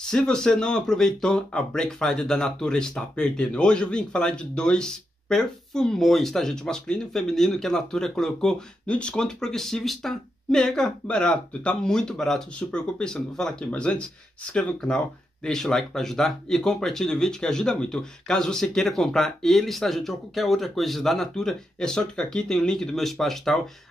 Se você não aproveitou a Black Friday da Natura, está perdendo. Hoje eu vim falar de dois perfumões, tá, gente? Masculino e feminino que a Natura colocou no desconto progressivo está mega barato, tá muito barato, super compensando. Vou falar aqui, mas antes, se inscreva no canal, deixa o like para ajudar e compartilhe o vídeo que ajuda muito. Caso você queira comprar eles, tá gente, ou qualquer outra coisa da Natura, é só clicar aqui, tem o link do meu espaço tal.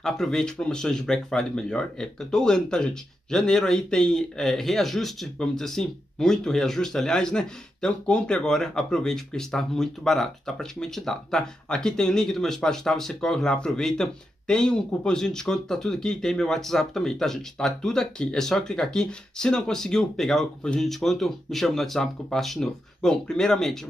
Aproveite promoções de Black Friday melhor época do ano, tá gente? Janeiro aí tem é, reajuste, vamos dizer assim, muito reajuste, aliás, né? Então compre agora, aproveite porque está muito barato, tá praticamente dado, tá? Aqui tem o link do meu espaço tal, você corre lá, aproveita. Tem um cupomzinho de desconto, tá tudo aqui. Tem meu WhatsApp também, tá, gente? Tá tudo aqui. É só clicar aqui. Se não conseguiu pegar o cupomzinho de desconto, me chama no WhatsApp que eu passo de novo. Bom, primeiramente, eu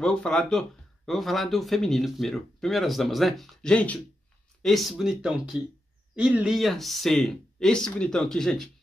vou falar do, eu vou falar do feminino primeiro. Primeiras damas, né? Gente, esse bonitão aqui, Ilia C. Esse bonitão aqui, gente,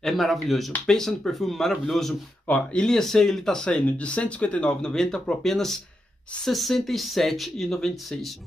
é maravilhoso. Pensa no perfume maravilhoso. Ó, Ilia C, ele tá saindo de R$ 159,90 por apenas R$ 67,96.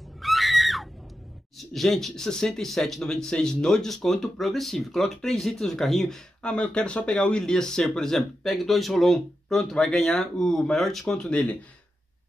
Gente, R$ 67,96 no desconto progressivo. Coloque três itens no carrinho. Ah, mas eu quero só pegar o Elias Ser, por exemplo. Pegue dois Rolon. Pronto, vai ganhar o maior desconto nele.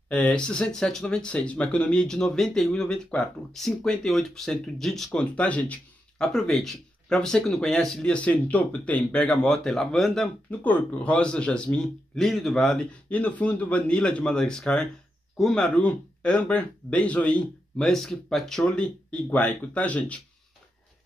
É, 67,96. Uma economia de 91,94. 58% de desconto, tá, gente? Aproveite. Para você que não conhece, Elias Ser no topo tem bergamota e lavanda. No corpo, rosa, jasmim, lírio do vale. E no fundo, vanila de Madagascar, cumaru, âmbar, benzoim, musk, patchouli e guaico, tá, gente?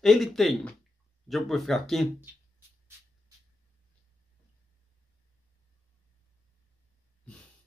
Ele tem, deixa eu ficar aqui.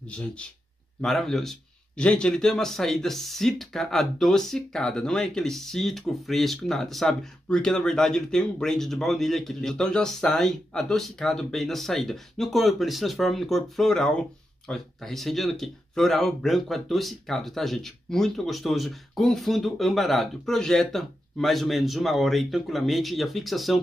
Gente, maravilhoso. Gente, ele tem uma saída cítrica adocicada, não é aquele cítrico fresco, nada, sabe? Porque na verdade ele tem um blend de baunilha aqui então já sai adocicado bem na saída. No corpo, ele se transforma no corpo floral, Olha, tá recendendo aqui. Floral branco adocicado, tá, gente? Muito gostoso, com fundo ambarado. Projeta mais ou menos uma hora aí tranquilamente e a fixação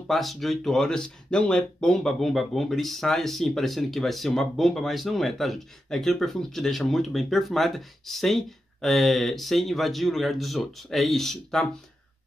passa de 8 horas. Não é bomba, bomba, bomba. Ele sai assim, parecendo que vai ser uma bomba, mas não é, tá, gente? É aquele perfume que te deixa muito bem perfumada, sem, é, sem invadir o lugar dos outros. É isso, tá?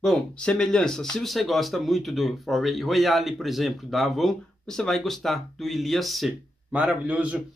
Bom, semelhança. Se você gosta muito do Foray Royale, por exemplo, da Avon, você vai gostar do Ilia C. Maravilhoso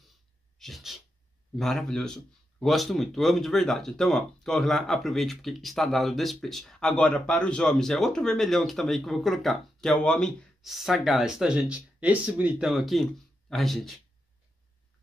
Gente, maravilhoso. Gosto muito, amo de verdade. Então, ó, corre lá, aproveite porque está dado desse preço. Agora, para os homens, é outro vermelhão aqui também que eu vou colocar, que é o homem sagaz, tá, gente? Esse bonitão aqui, ai, gente.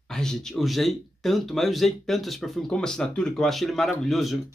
Ai, gente, eu usei tanto, mas eu usei tanto esse perfume como assinatura que eu acho ele maravilhoso.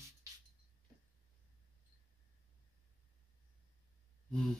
Hum.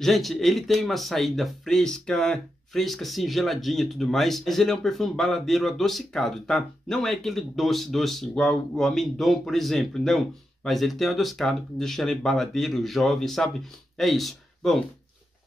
Gente, ele tem uma saída fresca, fresca, assim, geladinha e tudo mais. Mas ele é um perfume baladeiro adocicado, tá? Não é aquele doce, doce, igual o Amendon, por exemplo, não. Mas ele tem um adocicado, deixa ele baladeiro, jovem, sabe? É isso. Bom,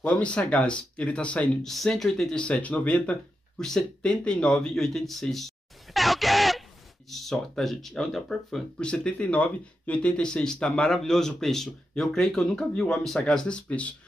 o Homem Sagaz, ele tá saindo de 187,90 por 79,86. É o quê? Só, tá, gente? É um Del Parfum. Por 79,86. Tá maravilhoso o preço. Eu creio que eu nunca vi o Homem Sagaz nesse preço.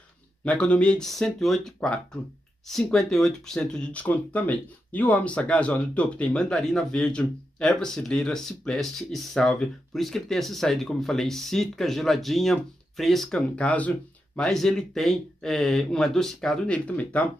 Na economia de 108,4. 58% de desconto também. E o Homem Sagaz, ó, no topo tem mandarina verde, erva celeira, cipreste e sálvia. Por isso que ele tem essa saída, como eu falei, cítrica, geladinha, fresca no caso, mas ele tem é, um adocicado nele também, tá?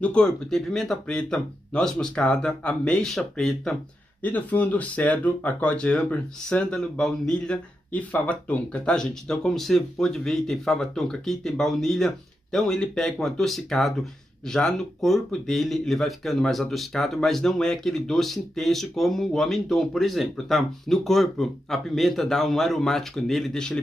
No corpo tem pimenta preta, noz moscada, ameixa preta e no fundo cedro, acorde amber, sândalo, baunilha e fava tonka, tá gente? Então como você pode ver, tem fava tonka aqui, tem baunilha então ele pega um adocicado, já no corpo dele ele vai ficando mais adocicado, mas não é aquele doce intenso como o Amendon, por exemplo, tá? No corpo, a pimenta dá um aromático nele, deixa ele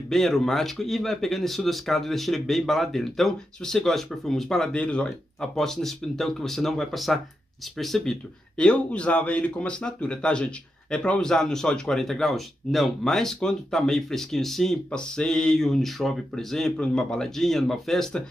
bem aromático e vai pegando esse adocicado deixa ele bem baladeiro. Então, se você gosta de perfumes baladeiros, olha, aposto nesse então que você não vai passar despercebido. Eu usava ele como assinatura, tá, gente? É para usar no sol de 40 graus? Não, mas quando tá meio fresquinho assim, passeio no shopping, por exemplo, numa baladinha, numa festa,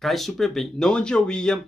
cai super bem. Onde eu ia,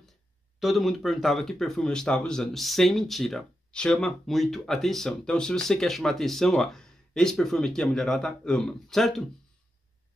todo mundo perguntava que perfume eu estava usando. Sem mentira. Chama muito atenção. Então, se você quer chamar atenção, ó, esse perfume aqui a mulherada ama, certo?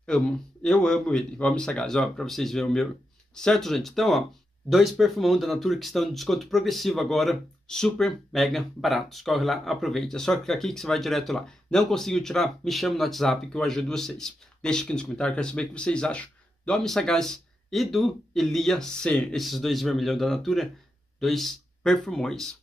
Amo. Eu amo ele. Homem sagaz, ó, para vocês verem o meu. Certo, gente? Então, ó, dois perfumão da Natura que estão em desconto progressivo agora, super mega baratos. Corre lá, aproveite. É só clicar aqui que você vai direto lá. Não conseguiu tirar? Me chama no WhatsApp que eu ajudo vocês. Deixa aqui nos comentários, quero saber o que vocês acham do Homem Sagaz e do Elia C. Esses dois vermelhão da Natura, dois perfumões.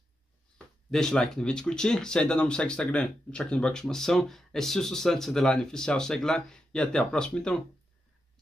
Deixa o like no vídeo, curtir. Se ainda não me segue no Instagram, deixa aqui no box de informação. É Silvio Santos, Underline Oficial, segue lá. E até a próxima, então.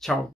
Tchau.